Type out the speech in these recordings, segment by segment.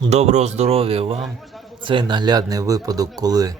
Доброго здоров'я вам. Цей наглядний випадок, коли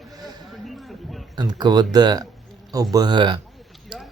НКВД ОБГ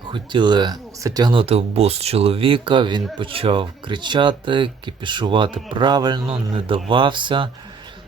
хотіли затягнути в бус чоловіка, він почав кричати, кипішувати правильно, не давався.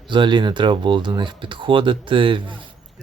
Взагалі не треба було до них підходити.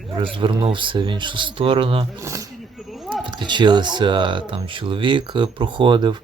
Розвернувся в іншу сторону. Підключилися там чоловік проходив.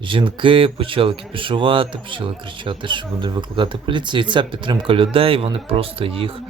Жінки почали кіпішувати, почали кричати, що будуть викликати поліцію. І ця підтримка людей, вони просто їх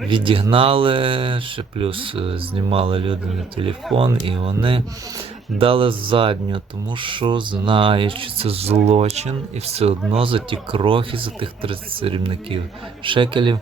відігнали, ще плюс е, знімали люди на телефон, і вони дали задню, тому що знають, що це злочин, і все одно за ті крохи, за тих 30 срібників шекелів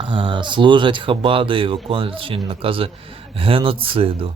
е, служать хабаду і виконують чинні накази геноциду.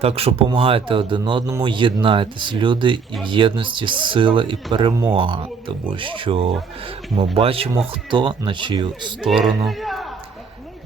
Так що допомагайте один одному, єднайтесь, люди, і в єдності сила і перемога, тому що ми бачимо, хто на чию сторону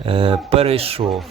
е, перейшов,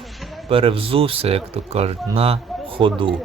перевзувся, як то кажуть, на ходу.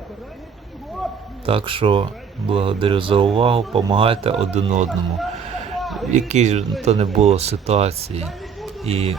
Так що благодарю за увагу, допомагайте один одному. В якій то не було ситуації. І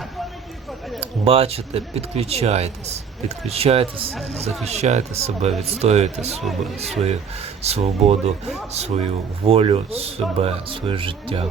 бачите, підключайтесь, підключайтесь, захищайте себе, відстоюйте свою свободу, свою волю, себе, своє життя.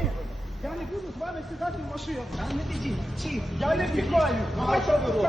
Я не буду з вами сідати в машину. Я не втікаю. А що ви робите?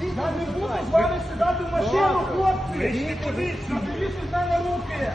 Я не буду з вами сідати в машину, хлопці. Заберіть від мене руки.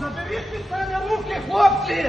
Заберіть від мене руки, хлопці.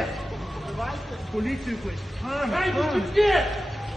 Поліцію клич. Хай ви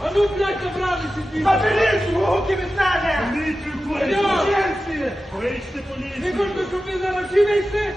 А ну, блядь, забрали сюди. Заберіть руки від мене. Поліцію. Злочинці. Кличте поліцію! Ви хочете, щоб ви зараз всі вийшли?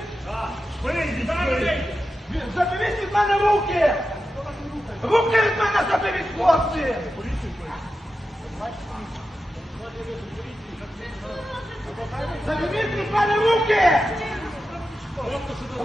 Вийдіть! Заберіть від мене руки! Руки від мене заберіть, хлопці! Заберіть від мене руки!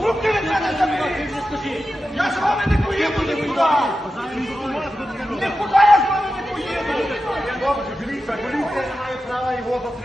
Руки від мене заберіть! Я з вами не поїду! Нікуди я з вами не поїду! Дивіться, поліція не має права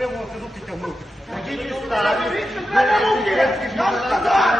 його затримувати, руки тягнути. Такі підстави. Заберіть від мене руки! Я вам сказав!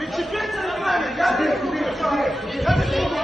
Відчепіться від мене! Я не буду! Я не буду!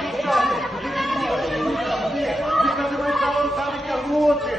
Ви маєте право там тягнути.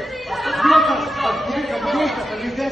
Дивіться, дивіться, йде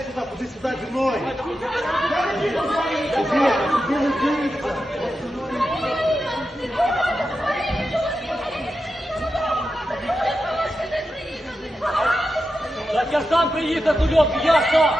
я сам приїхав до льоту, я сам!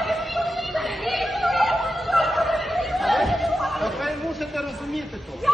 Ви мусите розуміти то.